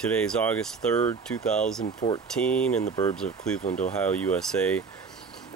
Today's August 3rd, 2014, in the burbs of Cleveland, Ohio, USA.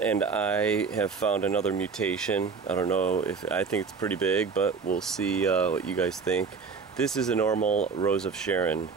And I have found another mutation. I don't know if I think it's pretty big, but we'll see uh, what you guys think. This is a normal Rose of Sharon.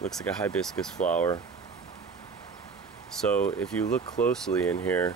Looks like a hibiscus flower. So if you look closely in here,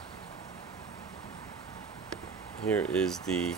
here is the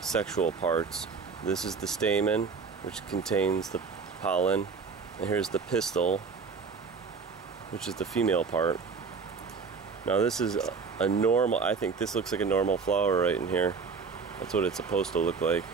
sexual parts. This is the stamen, which contains the pollen. And here's the pistil, which is the female part. Now this is a normal, I think this looks like a normal flower right in here. That's what it's supposed to look like.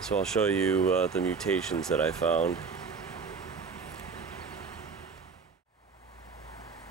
So I'll show you uh, the mutations that I found.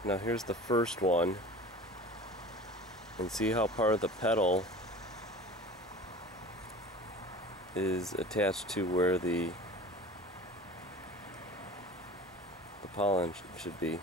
Now here's the first one. And see how part of the petal is attached to where the the pollen should be,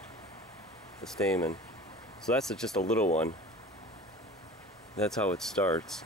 the stamen. So that's just a little one. That's how it starts.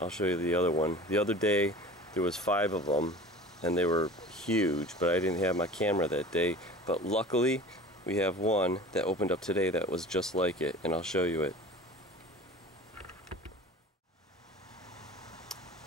I'll show you the other one. The other day there was five of them and they were huge, but I didn't have my camera that day. But luckily we have one that opened up today that was just like it and I'll show you it.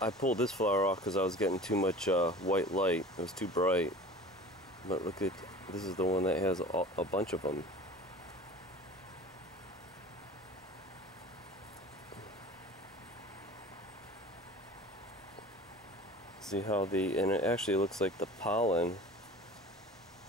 I pulled this flower off because I was getting too much uh, white light. It was too bright. But look at, this is the one that has a, a bunch of them. See how the, and it actually looks like the pollen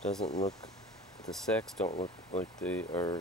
doesn't look, the sacs don't look like they are,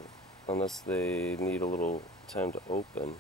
unless they need a little time to open.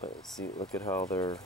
But see, look at how they're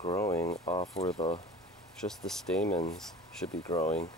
growing off where the just the stamens should be growing.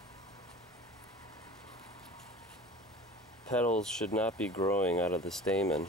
Petals should not be growing out of the stamen.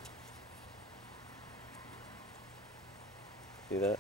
See that?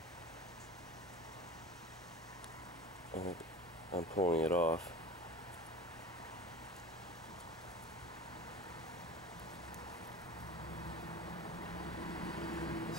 I'm pulling it off.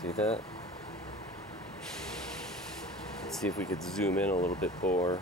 See that? See if we could zoom in a little bit more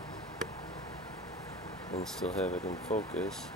and still have it in focus.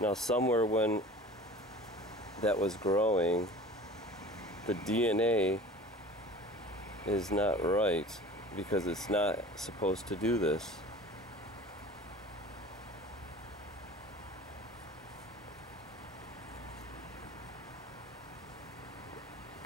Now somewhere when that was growing, the DNA is not right because it's not supposed to do this.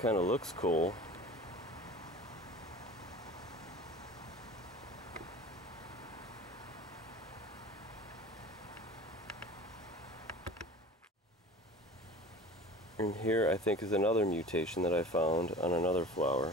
Kind of looks cool. And here I think is another mutation that I found on another flower.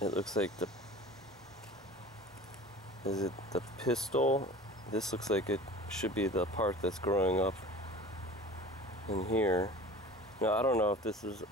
It looks like the is it the pistil? This looks like it should be the part that's growing up in here. Now I don't know if this is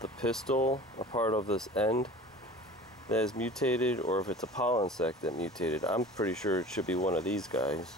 the pistil, a part of this end that is mutated, or if it's a pollen sac that mutated. I'm pretty sure it should be one of these guys.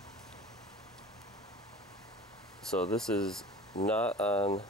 So this is not on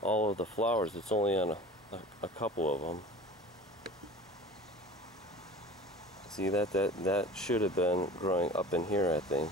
all of the flowers, it's only on a, a, a couple of them. See that, that, that should have been growing up in here, I think.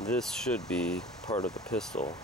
This should be part of the pistil.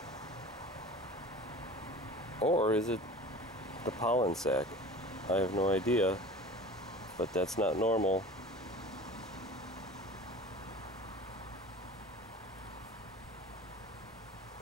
Or is it the pollen sac? I have no idea, but that's not normal.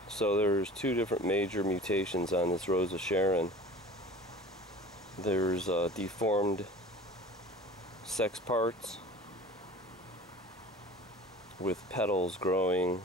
So there's two different major mutations on this Rose of Sharon. There's uh, deformed sex parts with petals growing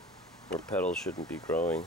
where petals shouldn't be growing.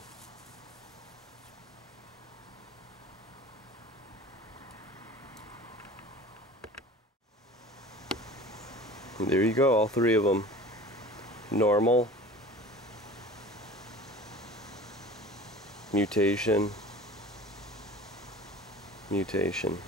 There you go, all three of them. Normal, mutation, mutation.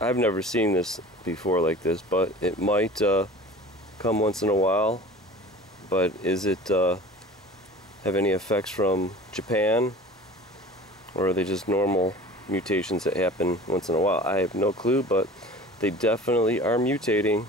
I've never seen this before like this, but it might uh, come once in a while, but is it uh, have any effects from Japan, or are they just normal mutations that happen once in a while? I have no clue, but they definitely are mutating